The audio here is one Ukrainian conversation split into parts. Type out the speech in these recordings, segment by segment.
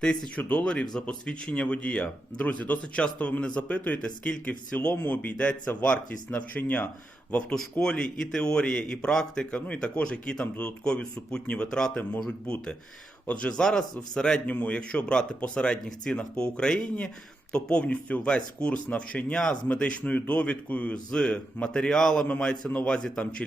тисячу доларів за посвідчення водія. Друзі, досить часто ви мене запитуєте, скільки в цілому обійдеться вартість навчання в автошколі, і теорія, і практика, ну і також які там додаткові супутні витрати можуть бути. Отже, зараз в середньому, якщо брати по середніх цінах по Україні, то повністю весь курс навчання з медичною довідкою, з матеріалами мається на увазі там чи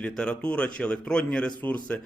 література, чи електронні ресурси,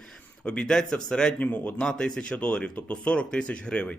обійдеться в середньому 1 тисяча доларів, тобто 40 тисяч гривень.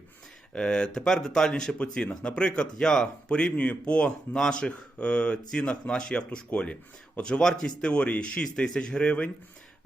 Е, Тепер детальніше по цінах. Наприклад, я порівнюю по наших е, цінах в нашій автошколі. Отже, вартість теорії 6 тисяч гривень.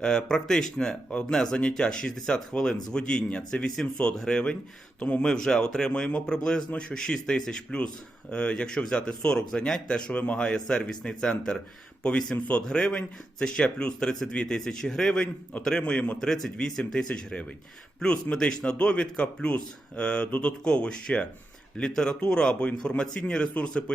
Е, Практичне одне заняття 60 хвилин з водіння це 800 гривень. Тому ми вже отримуємо приблизно що 6 тисяч плюс, е, якщо взяти 40 занять, те, що вимагає сервісний центр по 800 гривень, це ще плюс 32 тисячі гривень, отримуємо 38 тисяч гривень. Плюс медична довідка, плюс е, додатково ще література або інформаційні ресурси, по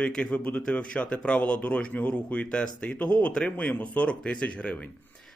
яких ви будете вивчати правила дорожнього руху і тести. І того отримуємо 40 тисяч гривень.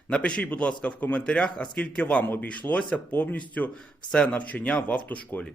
Напишіть, будь ласка, в коментарях, а скільки вам обійшлося повністю все навчання в автошколі.